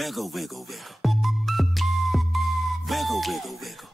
Wiggle, wiggle, wiggle. Wiggle, wiggle, wiggle.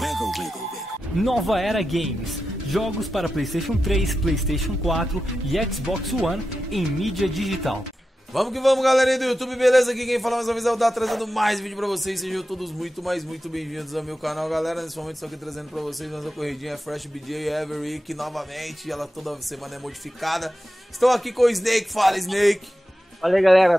Wiggle, wiggle, wiggle. Nova Era Games. Jogos para PlayStation 3, PlayStation 4 e Xbox One em mídia digital. Vamos que vamos, galerinha do YouTube, beleza? Aqui quem fala mais uma vez é o Dá, trazendo mais vídeo pra vocês. Sejam todos muito, mais muito bem-vindos ao meu canal, galera. Nesse momento estou aqui trazendo pra vocês nossa corridinha Fresh BJ Every novamente. Ela toda semana é modificada. Estou aqui com o Snake, fala Snake. Fala aí, galera,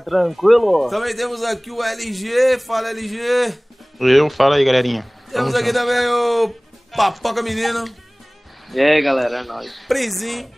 tranquilo? Também temos aqui o LG, fala LG. Eu, fala aí, galerinha. Temos aqui também o Papoca Menino, E aí, galera, é nóis. Prizinho,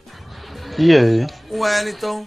E aí? o Wellington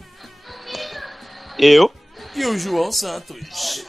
Eu? e o João Santos.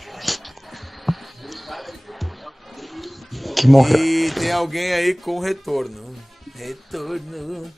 Que morreu. E tem alguém aí com retorno. Retorno.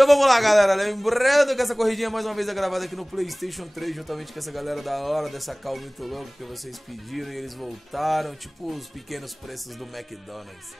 Então vamos lá, galera. Lembrando que essa corridinha mais uma vez é gravada aqui no PlayStation 3, juntamente com essa galera da hora, dessa cal muito louca que vocês pediram e eles voltaram, tipo os pequenos preços do McDonald's.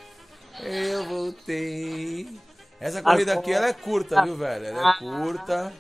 Eu voltei. Essa corrida aqui ela é curta, viu, velho? Ela é curta.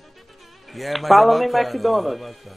E é mais Falando em bacana, McDonald's. é bacana.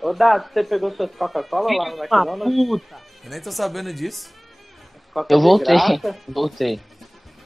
Ô, Dado, você pegou suas Coca-Cola lá no McDonald's? Eu nem tô sabendo disso. Coca Eu voltei, voltei.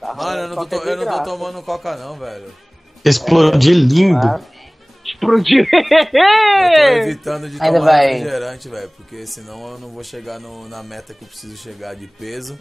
Tá Mano, eu não tô, eu não tô tomando coca não, velho. Explodir lindo. Ah, Explodiu. Eu tô evitando de Ainda tomar vai. refrigerante, velho, porque senão eu não vou chegar no- na meta que eu preciso chegar de peso,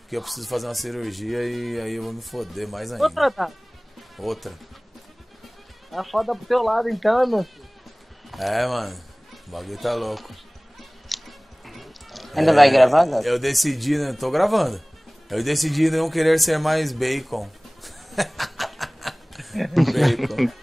porque eu preciso fazer uma cirurgia e aí eu vou me foder mais ainda. Outra, tá. Outra. Tá foda pro teu lado, então, meu filho. É, mano, o bagulho tá louco. Ainda É, vai gravar? Eu decidi, né, tô gravando. Eu decidi não querer ser mais bacon. bacon.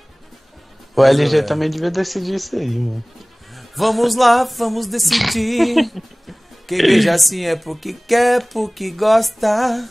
O Mais ou LG menos. também devia decidir isso aí, mano. Vamos lá, vamos decidir. Quem beija assim é porque quer, porque gosta.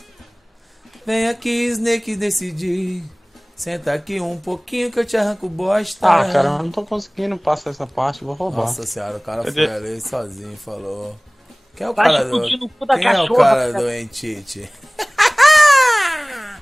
Vem aqui, Snake, decidir. Senta aqui um pouquinho que eu te arranco bosta. Ah, cara, eu não tô conseguindo passar essa parte, vou roubar. Nossa senhora, o cara foi ali sozinho e falou. Quem é o Vai cara do... Quem é o cachorra, cara cara.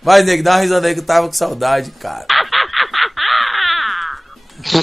Vai, Snake, dá uma risada aí que eu tava com saudade, cara.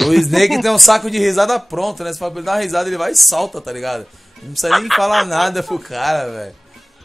O Snake tem um saco de risada pronto, né? Se for pra ele dar uma risada, ele vai e solta, tá ligado? Não precisa nem falar nada pro cara, velho.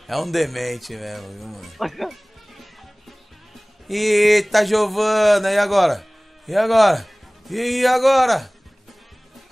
É um demente mesmo, viu, mano? Eita, Giovana, e agora? E agora? E agora?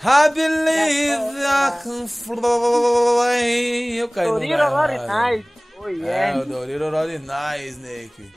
I believe I can fly. Eu caí no. Lorinais. Oi, É, é. o Doriro Lorinai, Snake.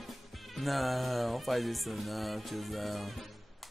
Não, não faz isso não, tiozão.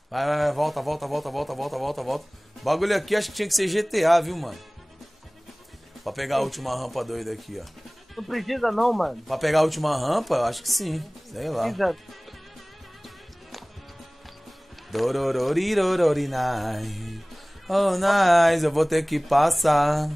Vai, vai, vai, volta, volta, volta, volta, volta, volta, volta. O bagulho aqui acho que tinha que ser GTA, viu, mano? Pra pegar a última rampa doida aqui, ó. Não precisa não, mano. Pra pegar a última rampa, eu acho que sim. Sei lá. Precisa. Dorororirorinai. Oh, nice, eu vou ter que passar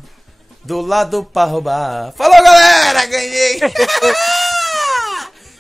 do lado pra roubar. Falou, galera! Ganhei!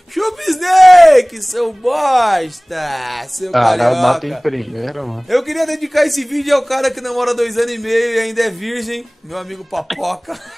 Chupa Snake, seu bosta! Seu Ah, mata em carioca! primeiro, mano. Eu queria dedicar esse vídeo ao cara que namora dois anos e meio e ainda é virgem, meu amigo Papoca.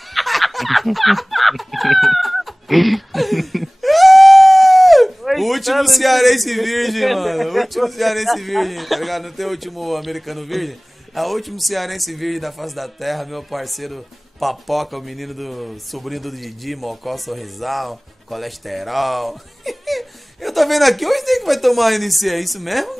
Último cearense virgem, mano. Último cearense virgem, tá ligado? Não tem o último americano virgem? É o último cearense virgem da face da terra, meu parceiro Papoca, o menino do sobrinho do Didi, Mocó, Sorrisal, colesterol. Eu tô vendo aqui, o Snake vai tomar NC, é isso mesmo?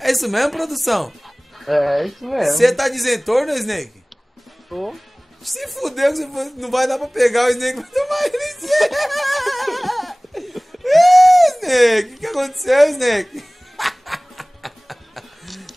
É isso mesmo, produção? É, isso mesmo. Você tá de entorno, Snake? Tô. Se fudeu que você não vai dar pra pegar o Snake vai tomar NC. Ih, Snake, o que aconteceu, Snake?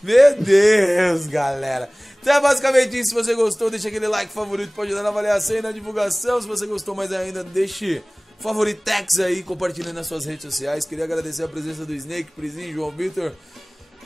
Meu Deus, galera. Então é basicamente isso. Se você gostou, deixa aquele like favorito pra ajudar na avaliação e na divulgação. Se você gostou mais ainda, deixe favoritex aí, compartilhando nas suas redes sociais. Queria agradecer a presença do Snake, Prizinho, João Vitor,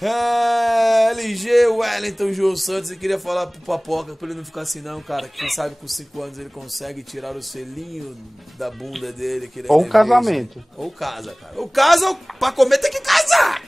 é, LG, Wellington, João Santos. E queria falar pro Papoca pra ele não ficar assim, não, cara. Quem sabe com 5 anos ele consegue tirar o selinho da bunda dele. ele Ou é casamento. virgem. Ou casa, cara. Ou casa, pra comer tem que casar.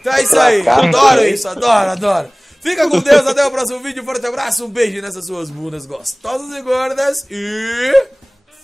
Então é isso aí. Adoro isso, adoro, adoro. Fica com Deus, até o próximo vídeo. Forte abraço, um beijo nessas suas bundas gostosas e gordas. E.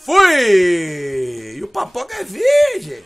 Fui! E o papoca é virgem!